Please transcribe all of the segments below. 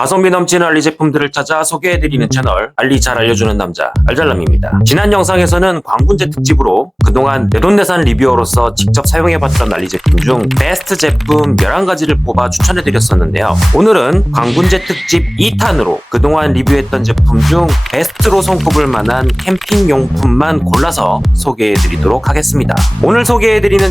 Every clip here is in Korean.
가성비 넘치는 알리 제품들을 찾아 소개해드리는 채널 알리 잘 알려주는 남자 알잘남입니다. 지난 영상에서는 광군제 특집으로 그동안 내돈내산 리뷰어로서 직접 사용해봤던 알리 제품 중 베스트 제품 11가지를 뽑아 추천해드렸었는데요. 오늘은 광군제 특집 2탄으로 그동안 리뷰했던 제품 중 베스트로 손꼽을 만한 캠핑용품만 골라서 소개해드리도록 하겠습니다. 오늘 소개해드리는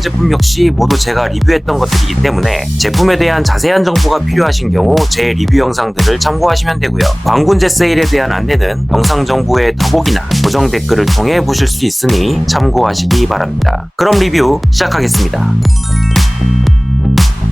제품 역시 모두 제가 리뷰했던 것들이기 때문에 제품에 대한 자세한 정보가 필요하신 경우 제 리뷰 영상들 을 참고하시면 되고요. 광군제 세일에 대한 안내는 영상 정보의 더보기나 고정 댓글을 통해 보실 수 있으니 참고하시기 바랍니다. 그럼 리뷰 시작하겠습니다.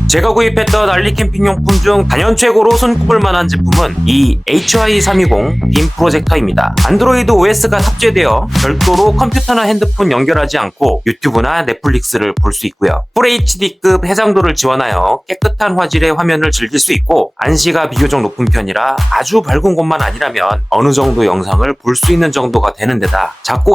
제가 구입했던 알리 캠핑용품 중 단연 최고로 손꼽을 만한 제품은 이 HY320 빔 프로젝터입니다. 안드로이드 OS가 탑재되어 별도로 컴퓨터나 핸드폰 연결하지 않고 유튜브나 넷플릭스를 볼 수 있고요. FHD급 해상도를 지원하여 깨끗한 화질의 화면을 즐길 수 있고 안시가 비교적 높은 편이라 아주 밝은 곳만 아니라면 어느 정도 영상을 볼 수 있는 정도가 되는 데다 작고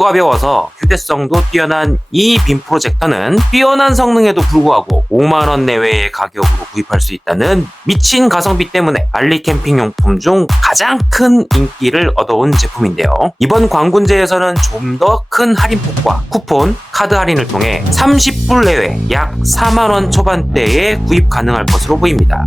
가벼워서 휴대성도 뛰어난 이 빔 프로젝터는 뛰어난 성능에도 불구하고 5만원 내외의 가 격으로 구입할 수 있다는 미친 가성비 때문에 알리 캠핑 용품 중 가장 큰 인기를 얻어온 제품인데요. 이번 광군제에서는 좀 더 큰 할인폭과 쿠폰, 카드 할인을 통해 30불 내외 약 4만원 초반대에 구입 가능할 것으로 보입니다.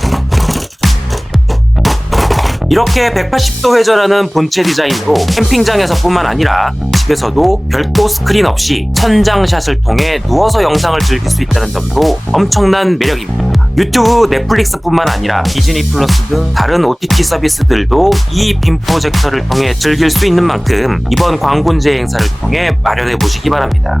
이렇게 180도 회전하는 본체 디자인으로 캠핑장에서뿐만 아니라 집에서도 별도 스크린 없이 천장샷을 통해 누워서 영상을 즐길 수 있다는 점도 엄청난 매력입니다. 유튜브, 넷플릭스뿐만 아니라 디즈니 플러스 등 다른 OTT 서비스들도 이 빔 프로젝터를 통해 즐길 수 있는 만큼 이번 광군제 행사를 통해 마련해 보시기 바랍니다.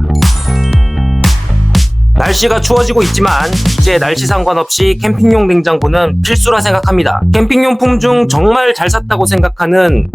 날씨가 추워지고 있지만 이제 날씨 상관없이 캠핑용 냉장고는 필수라 생각합니다. 캠핑용품 중 정말 잘 샀다고 생각하는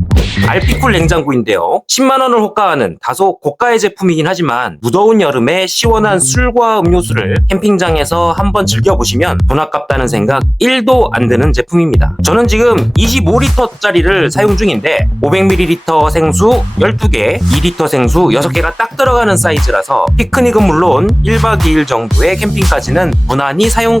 알피쿨 냉장고인데요. 10만 원을 호가하는 다소 고가의 제품이긴 하지만 무더운 여름에 시원한 술과 음료수를 캠핑장에서 한번 즐겨보시면 돈 아깝다는 생각 1도 안 드는 제품입니다. 저는 지금 25리터짜리를 사용 중인데 500ml 생수 12개, 2리터 생수 6개가 딱 들어가는 사이즈라서 피크닉은 물론 1박 2일 정도의 캠핑까지는 무난히 사용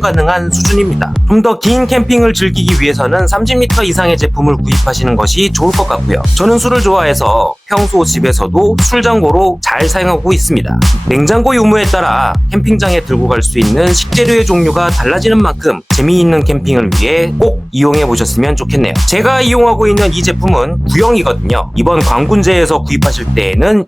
가능한 수준입니다. 좀 더 긴 캠핑을 즐기기 위해서는 30리터 이상의 제품을 구입하시는 것이 좋을 것 같고요. 저는 술을 좋아해서 평소 집에서도 술장고로 잘 사용하고 있습니다. 냉장고 유무에 따라 캠핑장에 들고 갈 수 있는 식재료의 종류가 달라지는 만큼 재미있는 캠핑을 위해 꼭 이용해 보셨으면 좋겠네요. 제가 이용하고 있는 이 제품은 구형이거든요. 이번 광군제에서 구입하실 때에는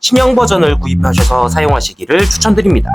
신형 버전을 구입하셔서 사용하시기를 추천드립니다.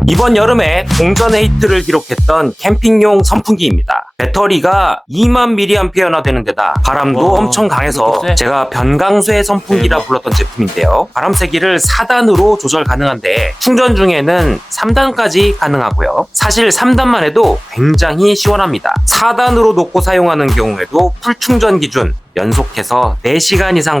이번 여름에 동전 헤이트를 기록했던 캠핑용 선풍기입니다. 배터리가 2만 mAh나 되는 데다 바람도 와, 엄청 강해서 세. 제가 변강쇠 선풍기라 대박. 불렀던 제품인데요. 바람 세기를 4단으로 조절 가능한데 충전 중에는 3단까지 가능하고요. 사실 3단만 해도 굉장히 시원합니다. 4단으로 놓고 사용하는 경우에도 풀 충전 기준 연속해서 4시간 이상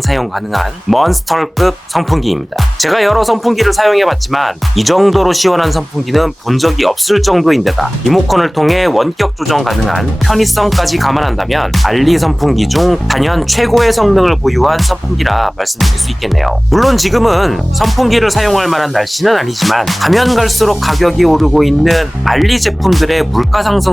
사용 가능한 몬스터급 선풍기입니다. 제가 여러 선풍기를 사용해 봤지만 이 정도로 시원한 선풍기는 본 적이 없을 정도인데다 리모컨을 통해 원격 조정 가능한 편의성까지 감안한다면 알리 선풍기 중 단연 최고의 성능을 보유한 선풍기라 말씀드릴 수 있겠네요. 물론 지금은 선풍기를 사용할 만한 날씨는 아니지만 가면 갈수록 가격이 오르고 있는 알리 제품들의 물가 상승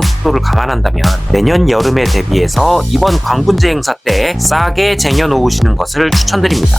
속도를 감안한다면 내년 여름에 대비해서 이번 광군제 행사 때 싸게 쟁여놓으시는 것을 추천드립니다.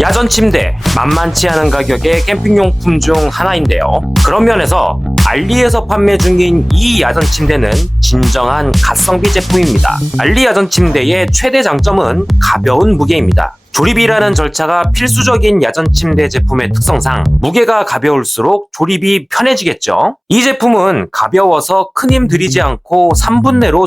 야전 침대 만만치 않은 가격의 캠핑용품 중 하나인데요. 그런 면에서 알리에서 판매 중인 이 야전 침대는 진정한 가성비 제품입니다. 알리 야전 침대의 최대 장점은 가벼운 무게입니다. 조립이라는 절차가 필수적인 야전 침대 제품의 특성상 무게가 가벼울수록 조립이 편해지겠죠. 이 제품은 가벼워서 큰 힘 들이지 않고 3분 내로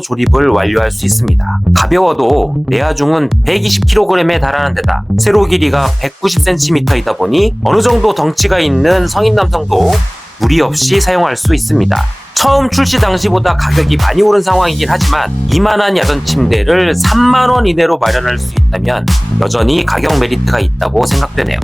조립을 완료할 수 있습니다. 가벼워도 내하중은 120kg에 달하는 데다 세로 길이가 190cm이다 보니 어느 정도 덩치가 있는 성인 남성도 무리 없이 사용할 수 있습니다. 처음 출시 당시보다 가격이 많이 오른 상황이긴 하지만 이만한 야전 침대를 3만원 이내로 마련할 수 있다면 여전히 가격 메리트가 있다고 생각되네요.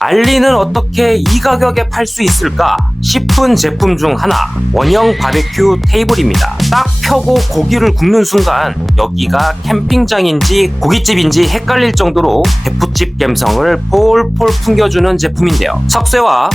알리는 어떻게 이 가격에 팔 수 있을까 싶은 제품 중 하나 원형 바베큐 테이블입니다. 딱 펴고 고기를 굽는 순간 여기가 캠핑장인지 고깃집인지 헷갈릴 정도로 대푸집 감성을 폴폴 풍겨주는 제품인데요. 석쇠와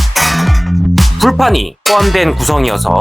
불판이 포함된 구성이어서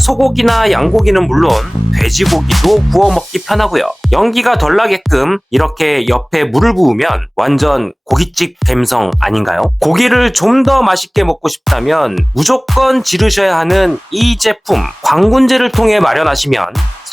소고기나 양고기는 물론 돼지고기도 구워 먹기 편하고요. 연기가 덜 나게끔 이렇게 옆에 물을 부으면 완전 고깃집 감성 아닌가요? 고기를 좀 더 맛있게 먹고 싶다면 무조건 지르셔야 하는 이 제품 광군제를 통해 마련하시면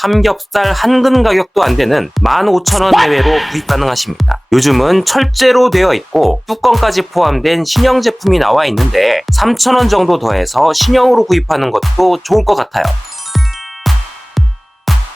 삼겹살 한 근 가격도 안 되는 15,000원 내외로 구입 가능하십니다. 요즘은 철제로 되어 있고 뚜껑까지 포함된 신형 제품이 나와 있는데 3,000원 정도 더해서 신형으로 구입하는 것도 좋을 것 같아요.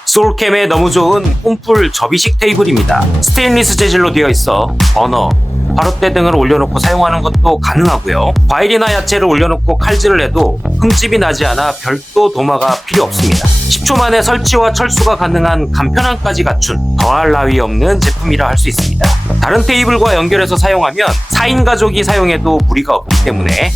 솔캠에 너무 좋은 홈풀 접이식 테이블입니다. 스테인리스 재질로 되어 있어 버너, 화롯대 등을 올려놓고 사용하는 것도 가능하고요. 과일이나 야채를 올려놓고 칼질을 해도 흠집이 나지 않아 별도 도마가 필요 없습니다. 10초 만에 설치와 철수가 가능한 간편함까지 갖춘 더할 나위 없는 제품이라 할 수 있습니다. 다른 테이블과 연결해서 사용하면 4인 가족이 사용해도 무리가 없기 때문에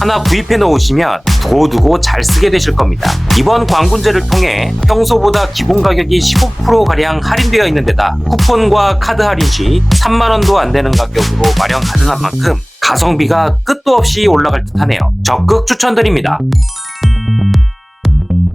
하나 구입해 놓으시면 두고두고 잘 쓰게 되실 겁니다. 이번 광군제를 통해 평소보다 기본 가격이 15%가량 할인되어 있는 데다 쿠폰과 카드 할인 시 3만원도 안 되는 가격으로 마련 가능한 만큼 가성비가 끝도 없이 올라갈 듯 하네요. 적극 추천드립니다.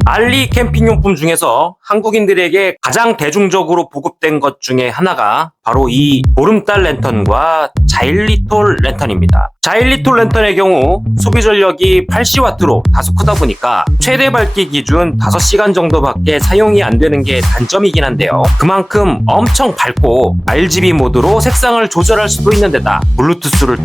알리 캠핑용품 중에서 한국인들에게 가장 대중적으로 보급된 것 중에 하나가 바로 이 보름달 랜턴과 자일리톨 랜턴입니다. 자일리톨 랜턴의 경우 소비 전력이 8C와트로 다소 크다 보니까 최대 밝기 기준 5시간 정도밖에 사용이 안 되는 게 단점이긴 한데요. 그만큼 엄청 밝고 RGB 모드로 색상을 조절할 수도 있는 데다 블루투스를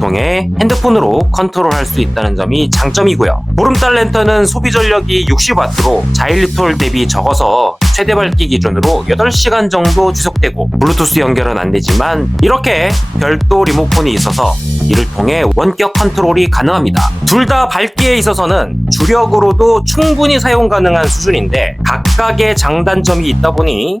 통해 핸드폰으로 컨트롤할 수 있다는 점이 장점이고요. 보름달 랜턴은 소비 전력이 60W로 자일리톨 대비 적어서 최대 밝기 기준으로 8시간 정도 지속되고 블루투스 연결은 안 되지만 이렇게 별도 리모컨이 있어서 이를 통해 원격 컨트롤이 가능합니다. 둘 다 밝기에 있어서는 주력으로도 충분히 사용 가능한 수준인데 각각의 장단점이 있다 보니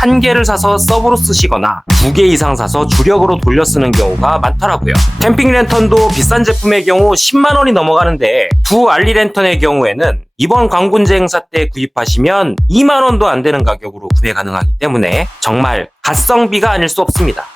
한 개를 사서 서브로 쓰시거나 두 개 이상 사서 주력으로 돌려 쓰는 경우가 많더라고요. 캠핑 랜턴도 비싼 제품의 경우 10만 원이 넘어가는데 두 알리 랜턴의 경우에는 이번 광군제 행사 때 구입하시면 2만 원도 안 되는 가격으로 구매 가능하기 때문에 정말 가성비가 아닐 수 없습니다.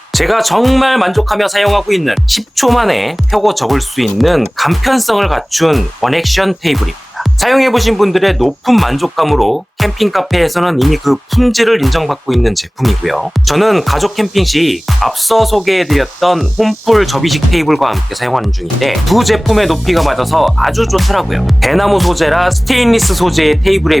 제가 정말 만족하며 사용하고 있는 10초 만에 펴고 접을 수 있는 간편성을 갖춘 원액션 테이블입니다. 사용해보신 분들의 높은 만족감으로 캠핑 카페에서는 이미 그 품질을 인정받고 있는 제품이고요. 저는 가족 캠핑 시 앞서 소개해드렸던 홈풀 접이식 테이블과 함께 사용하는 중인데 두 제품의 높이가 맞아서 아주 좋더라고요. 대나무 소재라 스테인리스 소재의 테이블에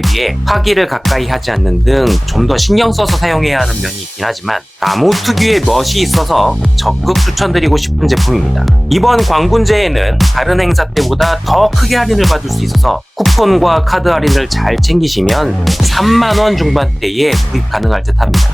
비해 화기를 가까이 하지 않는 등 좀 더 신경 써서 사용해야 하는 면이 있긴 하지만 나무 특유의 멋이 있어서 적극 추천드리고 싶은 제품입니다. 이번 광군제에는 다른 행사 때보다 더 크게 할인을 받을 수 있어서 쿠폰과 카드 할인을 잘 챙기시면 3만원 중반대에 구입 가능할 듯 합니다.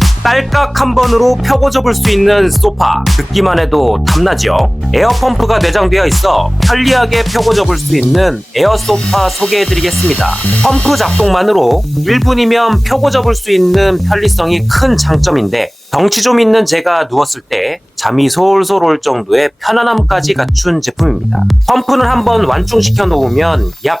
딸깍 한 번으로 펴고 접을 수 있는 소파. 듣기만 해도 탐나죠? 에어펌프가 내장되어 있어 편리하게 펴고 접을 수 있는 에어소파 소개해드리겠습니다. 펌프 작동만으로 1분이면 펴고 접을 수 있는 편리성이 큰 장점인데 덩치 좀 있는 제가 누웠을 때 잠이 솔솔 올 정도의 편안함까지 갖춘 제품입니다. 펌프는 한번 완충시켜 놓으면 약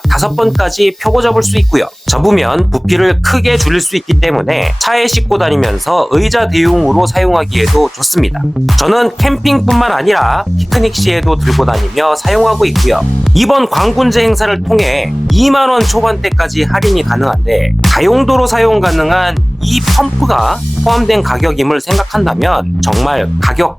다섯 번까지 펴고 접을 수 있고요. 접으면 부피를 크게 줄일 수 있기 때문에 차에 싣고 다니면서 의자 대용으로 사용하기에도 좋습니다. 저는 캠핑뿐만 아니라 피크닉 시에도 들고 다니며 사용하고 있고요. 이번 광군제 행사를 통해 2만원 초반대까지 할인이 가능한데 다용도로 사용 가능한 이 펌프가 포함된 가격임을 생각한다면 정말 가격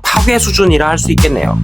파괴 수준이라 할 수 있겠네요.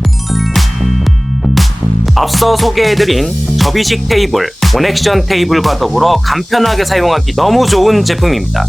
앞서 소개해드린 접이식 테이블, 원액션 테이블과 더불어 간편하게 사용하기 너무 좋은 제품입니다.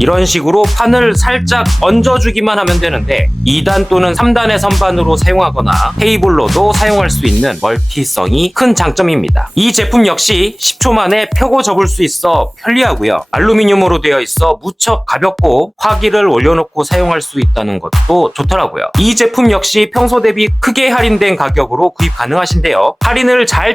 이런 식으로 판을 살짝 얹어주기만 하면 되는데 2단 또는 3단의 선반으로 사용하거나 테이블로도 사용할 수 있는 멀티성이 큰 장점입니다. 이 제품 역시 10초 만에 펴고 접을 수 있어 편리하고요. 알루미늄으로 되어 있어 무척 가볍고 화기를 올려놓고 사용할 수 있다는 것도 좋더라고요. 이 제품 역시 평소 대비 크게 할인된 가격으로 구입 가능하신데요. 할인을 잘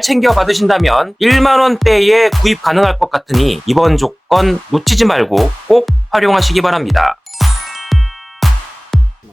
챙겨 받으신다면 1만원대에 구입 가능할 것 같으니 이번 조건 놓치지 말고 꼭 활용하시기 바랍니다.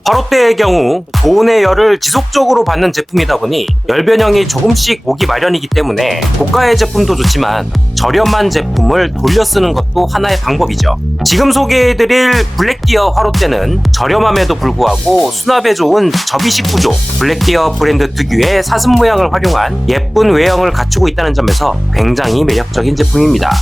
화롯대의 경우 고온의 열을 지속적으로 받는 제품이다 보니 열 변형이 조금씩 오기 마련이기 때문에 고가의 제품도 좋지만 저렴한 제품을 돌려 쓰는 것도 하나의 방법이죠. 지금 소개해드릴 블랙디어 화롯대는 저렴함에도 불구하고 수납에 좋은 접이식 구조, 블랙디어 브랜드 특유의 사슴 모양을 활용한 예쁜 외형을 갖추고 있다는 점에서 굉장히 매력적인 제품입니다.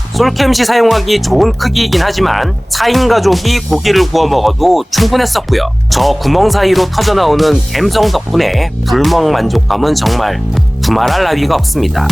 솔캠 시 사용하기 좋은 크기이긴 하지만 4인 가족이 고기를 구워 먹어도 충분했었고요. 저 구멍 사이로 터져나오는 갬성 덕분에 불멍 만족감은 정말 두말할 나위가 없습니다.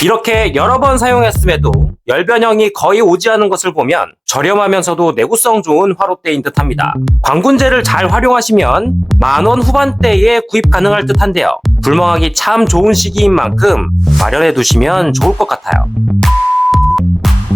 이렇게 여러 번 사용했음에도 열변형이 거의 오지 않은 것을 보면 저렴하면서도 내구성 좋은 화롯대인 듯합니다. 광군제를 잘 활용하시면 만원 후반대에 구입 가능할 듯한데요. 불멍하기 참 좋은 시기인 만큼 마련해 두시면 좋을 것 같아요.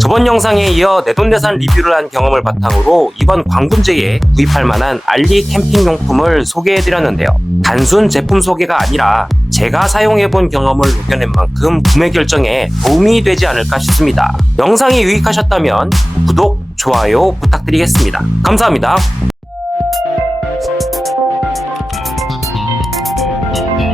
저번 영상에 이어 내돈내산 리뷰를 한 경험을 바탕으로 이번 광군제에 구입할 만한 알리 캠핑 용품을 소개해드렸는데요. 단순 제품 소개가 아니라 제가 사용해본 경험을 녹여낸 만큼 구매 결정에 도움이 되지 않을까 싶습니다. 영상이 유익하셨다면 구독, 좋아요 부탁드리겠습니다. 감사합니다.